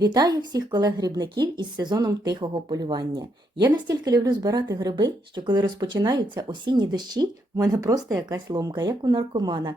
Вітаю всіх колег-грибників із сезоном тихого полювання. Я настільки люблю збирати гриби, що коли розпочинаються осінні дощі, в мене просто якась ломка, як у наркомана.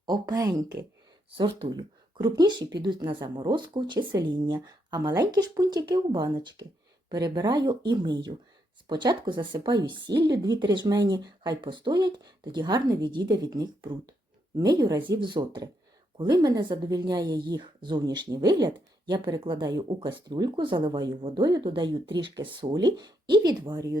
Опеньки. Сортую. Крупніші підуть на заморозку чи сеління, а маленькі шпунтики у баночки. Перебираю і мию. Спочатку засипаю сіллю дві-три жмені, хай постоять, тоді гарно відійде від них бруд. Мию разів зотри. Коли мене задовільняє їх зовнішній вигляд, я перекладаю у кастрюльку, заливаю водою, додаю трішки солі і відварюю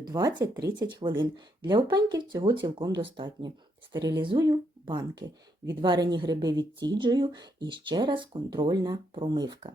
20-30 хвилин. Для опеньків цього цілком достатньо. Стерилізую банки. Відварені гриби відціджую і ще раз контрольна промивка.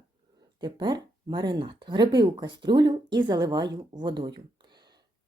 Тепер маринад. Гриби у кастрюлю і заливаю водою.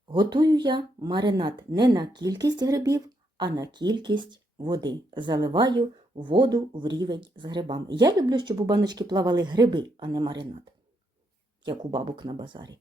Готую я маринад не на кількість грибів, а на кількість води. Заливаю воду в рівень з грибами. Я люблю, щоб у баночки плавали гриби, а не маринад, як у бабок на базарі.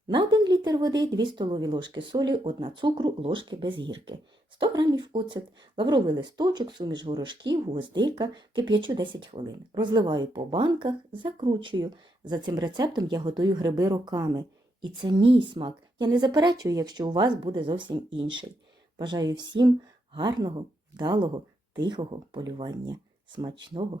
На 1 літр води 2 столові ложки солі, 1 цукру, ложки без гірки, 100 грамів оцет, лавровий листочок, суміш горошків, гвоздика, кип'ячу 10 хвилин. Розливаю по банках, закручую. За цим рецептом я готую гриби роками. І це мій смак. Я не заперечую, якщо у вас буде зовсім інший. Бажаю всім гарного, вдалого, тихого полювання. Смачного